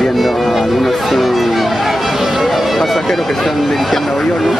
viendo a algunos uh, pasajeros que están dirigiendo a Oyolo,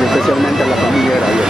y especialmente a la familia Graviel.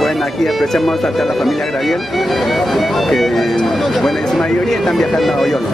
Bueno, aquí apreciamos a la familia Graviel, que bueno, en su mayoría están viajando a Oyolo.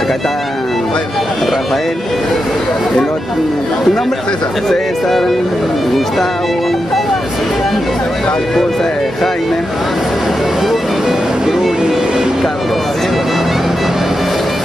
Acá está Rafael, el otro, ¿tu nombre? César. César, Gustavo, la esposa de Jaime, Bruni y Carlos.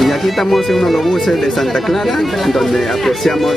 Y aquí estamos en uno de los buses de Santa Clara, donde apreciamos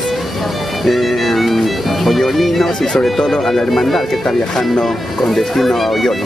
eh, oyolinos y sobre todo a la hermandad que está viajando con destino a Oyolo.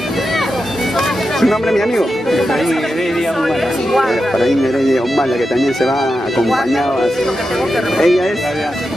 ¿Su nombre, mi amigo? Ahí Heredia Paraín Heredia Humala, que también se va acompañado. a- Ella es...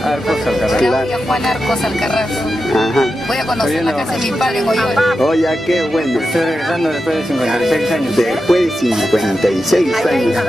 Arcos Alcaraz. Claudia Juan Arcos Alcarraz. Ajá. Voy a conocer la casa de mi padre en Oyol. Oye, qué bueno. Estoy regresando después de 56 años. Después de 56 años.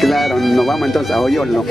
Claro, nos vamos entonces a Oyolo.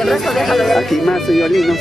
Aquí más oyolinos.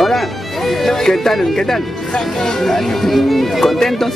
Hola, ¿qué tal? ¿Qué tal? ¿Contentos?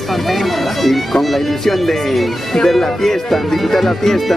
Y con la ilusión de ver la fiesta, disfrutar la fiesta.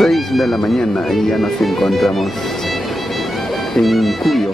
Seis de la mañana y ya nos encontramos en Cuyo.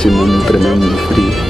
Y está haciendo un tremendo frío. Tigueñita,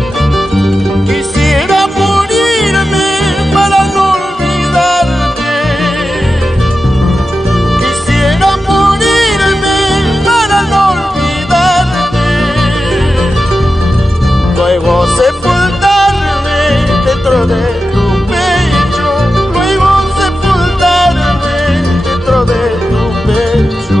luego sepultarme dentro de tu pecho, luego sepultarme dentro de tu pecho,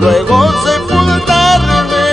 luego sepultarme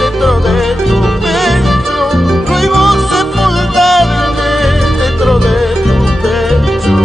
dentro de tu pecho, luego sepultarme dentro de tu pecho.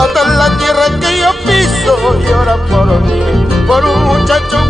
Hasta la tierra que yo piso llora por mí, por un muchacho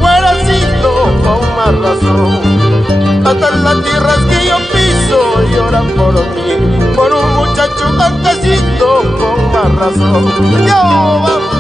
la razón. Hasta las tierras que yo piso lloran por mí, por un muchacho tan casito con más razón.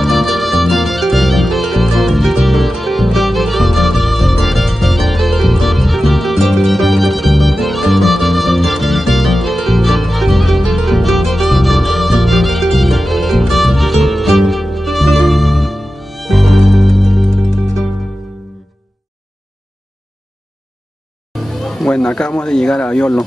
Acabamos de llegar a Ayolo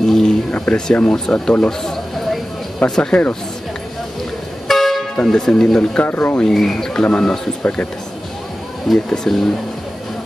y apreciamos a todos los pasajeros. Están descendiendo el carro y reclamando sus paquetes. Y este es el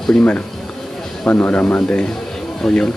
primer panorama de Oyolo.